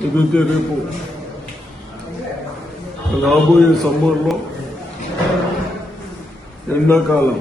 ఏదైతే రేపు రాబోయే సమ్మర్లో ఎండాకాలం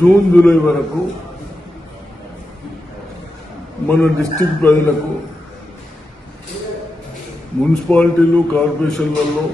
జూన్ జూలై వరకు మన డిస్టిక్ ప్రజలకు మున్సిపాలిటీలు కార్పొరేషన్లలో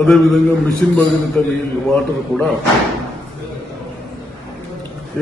అదేవిధంగా మిషన్ భగీరథ నీళ్ళు వాటర్ కూడా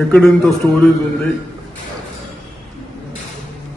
ఎక్కడెంత స్టోరేజ్ ఉంది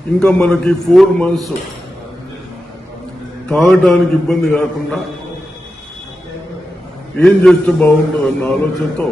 ఇంకా మనకి ఫోర్ మంత్స్ తాగడానికి ఇబ్బంది కాకుండా ఏం చేస్తే బాగుంటుందన్న ఆలోచనతో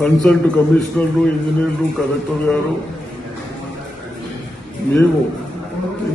కన్సల్ట్ కమిషనర్లు ఇంజనీర్లు కలెక్టర్ గారు మేము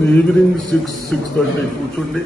ఈవినింగ్ సిక్స్ సిక్స్ థర్టీ కూర్చుండి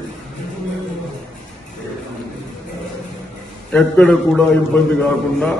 ఎక్కడ కూడా ఇబ్బంది కాకుండా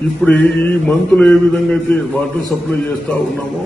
ఇప్పుడు ఈ- మంత్లో ఏ విధంగా అయితే వాటర్ సప్లై చేస్తూ ఉన్నామో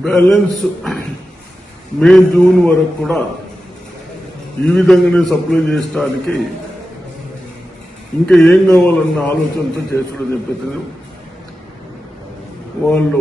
బ్యాలెన్స్ మే జూన్ వరకు కూడా ఈ విధంగానే సప్లై చేయడానికి ఇంకా ఏం కావాలన్న ఆలోచనతో చేసుడు చెప్పేది వాళ్ళు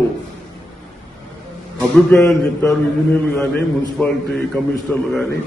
అభిప్రాయాలు చెప్పారు ఇంజనీర్లు కానీ మున్సిపాలిటీ కమిషనర్లు కానీ.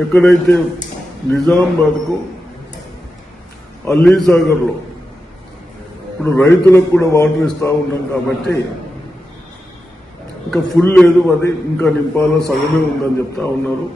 ఎక్కడైతే నిజామాబాద్కు అల్లీసాగర్లో ఇప్పుడు రైతులకు కూడా వాటర్ ఇస్తూ ఉన్నాం కాబట్టి ఇంకా ఫుల్ లేదు అది ఇంకా నింపాలో సగమే ఉందని చెప్తా ఉన్నారు.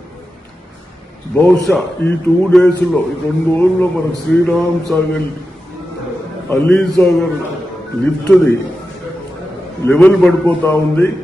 బహుశా ఈ టూ డేస్లో ఈ రెండు రోజుల్లో మనకు శ్రీరామ్ సాగర్ అలీ సాగర్ లిఫ్ట్ది లెవెల్ పడిపోతా ఉంది.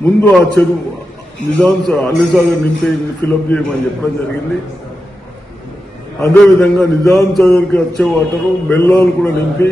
ముందు ఆ చెరువు నిజాం సా- అలీ సాగర్ నింపే ఫిలప్ చేయమని చెప్పడం జరిగింది. అదేవిధంగా నిజాం సాగర్కి వచ్చే వాటరు బెల్లాలు కూడా నింపి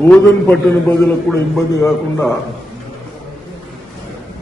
బోధన పట్టణ ప్రజలకు కూడా ఇబ్బంది కాకుండా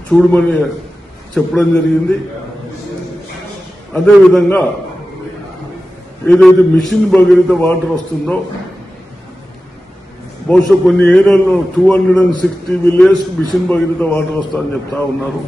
చూడమని చెప్పడం జరిగింది. అదేవిధంగా ఏదైతే మిషన్ భగీరథ వాటర్ వస్తుందో బహుశా కొన్ని ఏరియాల్లో two hundred and sixty village mission Bhagiratha water వస్తాయని చెప్తా ఉన్నారు.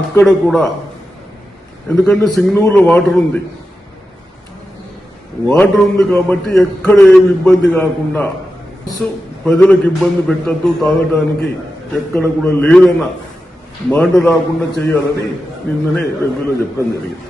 అక్కడ కూడా ఎందుకంటే సింగనూరులో వాటర్ ఉంది. వాటర్ ఉంది కాబట్టి ఎక్కడ ఏమి ఇబ్బంది కాకుండా ప్రజలకు ఇబ్బంది పెట్టద్దు తాగడానికి ఎక్కడ కూడా లేదన్న మాట రాకుండా చేయాలని నిన్ననే రెవ్యూలో చెప్పడం జరిగింది.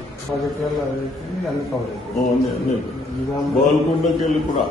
బాల్కొండకి వెళ్ళి కూడా.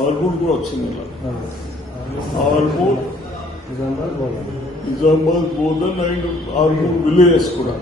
ఆల్మూర్ కూడా వచ్చింది ఇలా. ఆల్మూర్ నిజామాబాద్ బోధన్. అండ్ ఆల్మూర్ విలేజెస్ కూడా.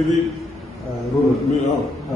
ఇది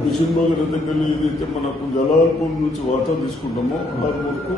మిషన్ భగీరథ దగ్గర ఏదైతే మనకు జలాల్పూర్ నుంచి వాటర్ తీసుకుంటామో ఆల్మూర్కు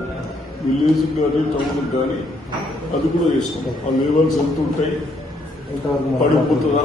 విలేజ్ కానీ టౌన్ కానీ అది కూడా చేస్తాం. ఆ లెవెల్స్ ఎంత ఉంటాయి? పడిపోతుందా?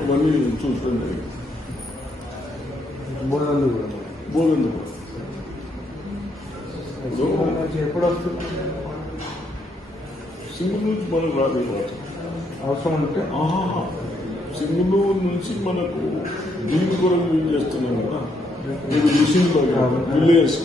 అవన్నీ చూసడం జరిగింది మూడు వందలు కూడా. బోధన్ కూడా. ఎక్స్పోర్ట్ నుంచి ఎప్పుడు వస్తుంది సింగిల్ నుంచి మనకు రాదు అవసరం ఉంటే ఆహా. సింగనూరు నుంచి మనకు దీని కొరకు యూజ్ చేస్తున్నాం కదా. ఇది మిషన్ విలేజ్.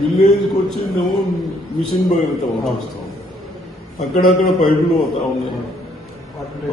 విలేజ్కి వచ్చి నువ్వు మిషన్ బగర్తో వస్తాం అక్కడక్కడ పైపులు పోతా ఉన్నాయి.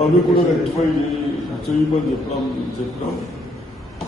అవి కూడా రెక్టిఫై చేయమని చెప్పినాం చెప్పినాం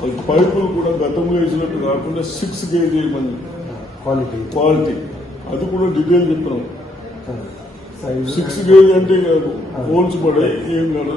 అది పైపులు కూడా గతంలో వేసినట్టు కాకుండా సిక్స్ గేజ్ చేయమని. క్వాలిటీ. క్వాలిటీ. అది కూడా డీటెయిల్ సైజ్ సిక్స్ గేజ్ అంటే హోల్స్ పడే ఏం కాదు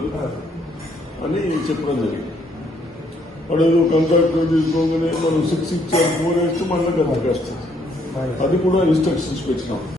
అని చెప్పడం జరిగింది. వాడు ఏదో కాంట్రాక్ట్ తీసుకోగానే మనం సిక్స్ ఇచ్చారు ఫోర్ వేస్తే మళ్ళీ గంటకి వస్తుంది అది కూడా ఇన్స్ట్రక్షన్స్ పెట్టినాం.